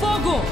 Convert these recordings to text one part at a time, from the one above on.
fogo! O.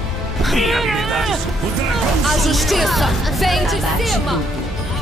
A justiça vem de Abate cima! tudo.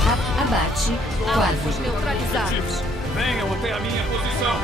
A- abate quadro. Neutralizados. Venham até a minha posição.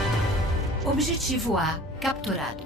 Objetivo A capturado.